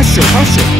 开始，开始。